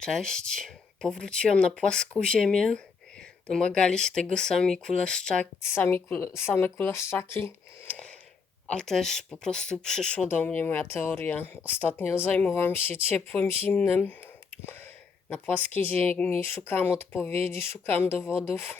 Cześć. Powróciłam na płaską ziemię. Domagali się tego sami kulaszczaki, sami kul, same kulaszczaki, ale też po prostu przyszło do mnie moja teoria. Ostatnio zajmowałam się ciepłem, zimnem. Na płaskiej ziemi szukałam odpowiedzi, szukałam dowodów.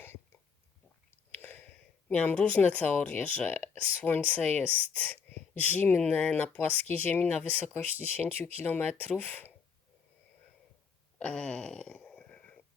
Miałam różne teorie, że Słońce jest zimne na płaskiej ziemi na wysokości 10 kilometrów. Eee,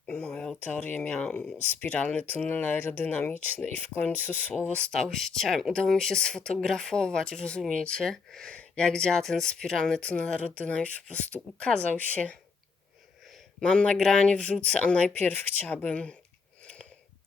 moją teorię miałam spiralny tunel aerodynamiczny i w końcu słowo stało się ciałem. Udało mi się sfotografować, rozumiecie? Jak działa ten spiralny tunel aerodynamiczny. Po prostu ukazał się. Mam nagranie, wrzucę, a najpierw chciałabym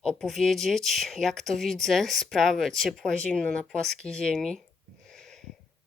opowiedzieć, jak to widzę, sprawę ciepła-zimno na płaskiej ziemi.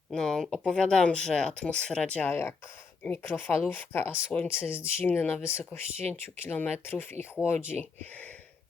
No, opowiadałam, że atmosfera działa jak mikrofalówka, a Słońce jest zimne na wysokości 10 km i chłodzi.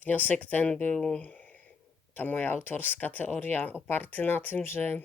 Wniosek ten był, ta moja autorska teoria, oparty na tym, że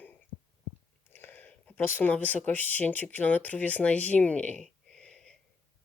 po prostu na wysokości 10 km jest najzimniej.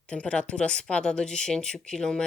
Temperatura spada do 10 km,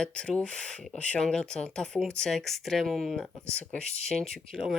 osiąga to ta funkcja ekstremum na wysokości 10 km,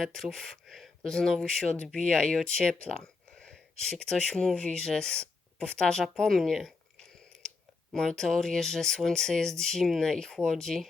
znowu się odbija i ociepla. Jeśli ktoś mówi, że powtarza po mnie moją teorię, że Słońce jest zimne i chłodzi,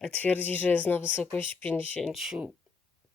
ale twierdzi, że jest na wysokości 50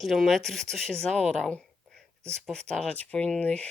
km, to się zaorał. To jest powtarzać po innych,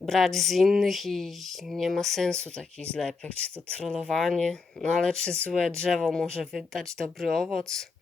brać z innych i nie ma sensu takich zlepek. Czy to trollowanie? No ale czy złe drzewo może wydać dobry owoc?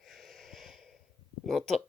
No to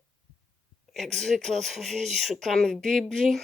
jak zwykle odpowiedzi szukamy w Biblii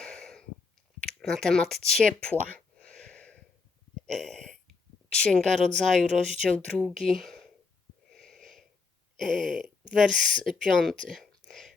na temat ciepła. E, Księga Rodzaju, rozdział drugi, e, wers piąty.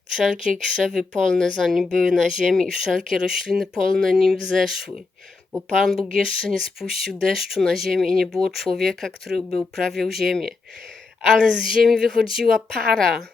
Wszelkie krzewy polne zanim były na ziemi i wszelkie rośliny polne nim wzeszły. Bo Pan Bóg jeszcze nie spuścił deszczu na ziemię i nie było człowieka, który by uprawiał ziemię. Ale z ziemi wychodziła para,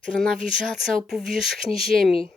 która nawilżała całą powierzchnię ziemi.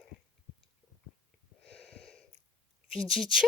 Widzicie?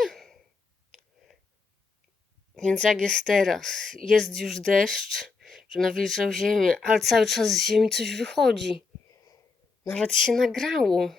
Więc jak jest teraz? Jest już deszcz, że nawilżał ziemię, ale cały czas z ziemi coś wychodzi. Nawet się nagrało.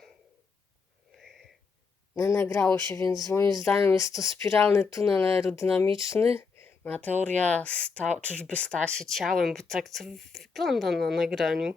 No, nagrało się, więc moim zdaniem jest to spiralny tunel aerodynamiczny. Moja teoria sta, czyżby stała się ciałem, bo tak to wygląda na nagraniu.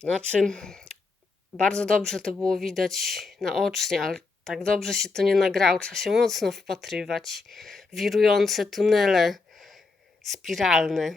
Znaczy, bardzo dobrze to było widać naocznie, ale tak dobrze się to nie nagrało. Trzeba się mocno wpatrywać. Wirujące tunele spiralne.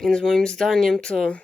Więc moim zdaniem to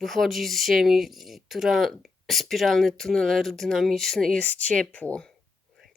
wychodzi z Ziemi, która spiralny tunel aerodynamiczny jest ciepło.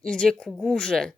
Idzie ku górze.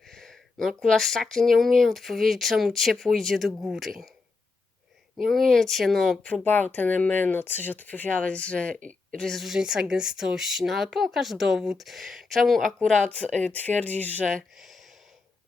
No, kulaszczaki nie umieją odpowiedzieć, czemu ciepło idzie do góry. Nie umiecie, no, próbował ten MNO coś odpowiadać, że jest różnica gęstości, no ale pokaż dowód. Czemu akurat y, twierdzisz, że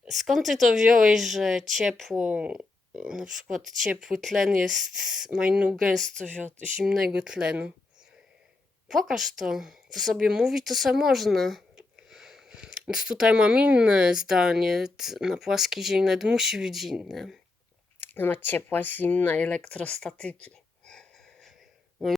skąd ty to wziąłeś, że ciepło, na przykład ciepły tlen jest, ma inną gęstość od zimnego tlenu? Pokaż to. To sobie mówi, to sobie można. Więc tutaj mam inne zdanie. Na płaskiej ziemi nawet musi być inne. Temat ciepła, zimna, elektrostatyki.